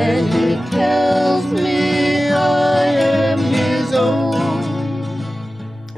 and he tells me I am his own.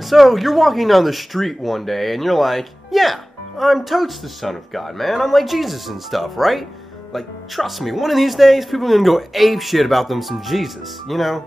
So you're walking down the street one day and you're like, yeah, I'm totes the son of God, man. I'm like Jesus and stuff, right? Like, trust me, one of these days people are gonna go ape shit about them some Jesus, you know?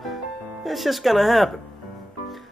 It's just gonna happen.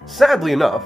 Sadly enough,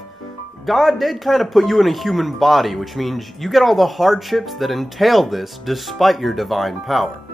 God did kind of put you in a human body, which means you get all the hardships that entail this despite your divine power.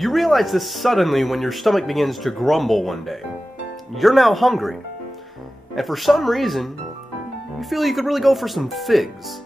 You realize this suddenly when your stomach begins to grumble one day. You're now hungry, and for some reason, you feel you could really go for some figs.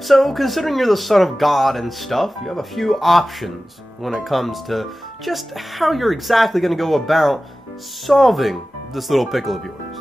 So, considering you're the son of God and stuff, you have a few options when it comes to just how you're exactly going to go about solving this little pickle of yours.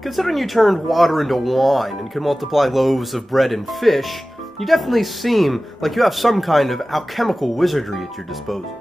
Considering you turned water into wine and can multiply loaves of bread and fish, you definitely seem like you have some kind of alchemical wizardry at your disposal.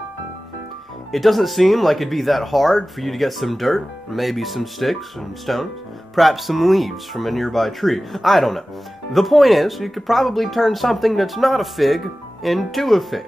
It doesn't seem like it'd be that hard for you to get some dirt, maybe some sticks and stones, perhaps some leaves from a nearby tree. I don't know. The point is, you could probably turn something that's not a fig into a fig.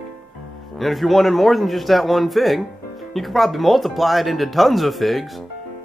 And if you wanted more than just that one fig, you could probably multiply it into tons of figs,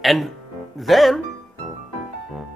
and then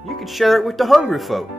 you could share it with the hungry folk.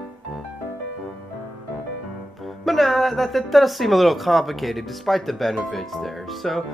But nah, that, that, does seem a little complicated, despite the benefits there. So,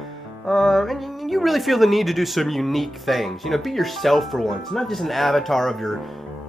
uh, and you really feel the need to do some unique things. You know, be yourself for once, not just an avatar of your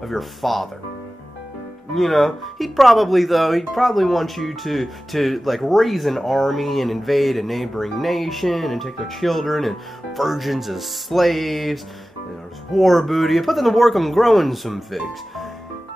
of your father. You know, he'd probably though he'd probably want you to to like raise an army and invade a neighboring nation and take their children and virgins as slaves. And there's war booty and put them to work on growing some figs.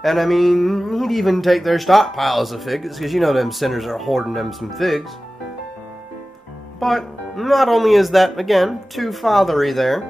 And I mean, he'd even take their stockpiles of figs because you know them sinners are hoarding them some figs. But not only is that, again, too fathery there,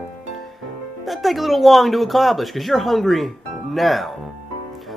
that take a little long to accomplish because you're hungry now.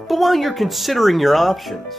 But while you're considering your options,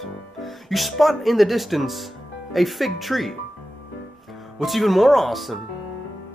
you spot in the distance a fig tree. What's even more awesome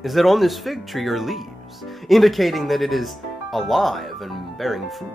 is that on this fig tree are leaves, indicating that it is alive and bearing fruit.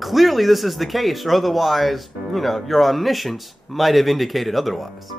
Clearly, this is the case, or otherwise, you know, your omniscience might have indicated otherwise.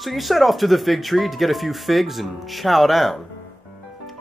So you set off to the fig tree to get a few figs and chow down.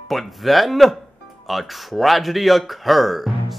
But then, a tragedy occurs.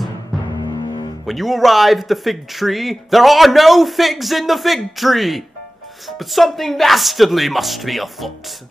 When you arrive at the fig tree, there are no figs in the fig tree! But something dastardly must be afoot.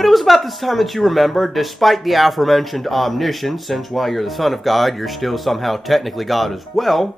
But it was about this time that you remembered, despite the aforementioned omniscience, since while you're the Son of God, you're still somehow technically God as well,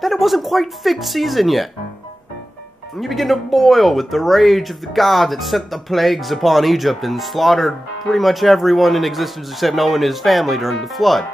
that it wasn't quite fig season yet and you begin to boil with the rage of the god that sent the plagues upon Egypt and slaughtered pretty much everyone in existence except Noah and his family during the flood.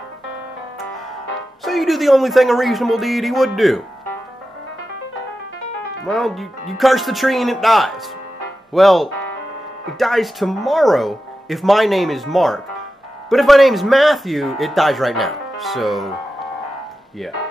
So you do the only thing a reasonable deity would do. Well, you, you curse the tree and it dies. Well, it dies tomorrow if my name is Mark. But if my name is Matthew, it dies right now. So, yeah.